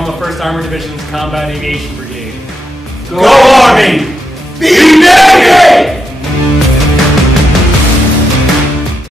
Oklahoma 1st Armored Division's Combat Aviation Brigade. Go, Go Army!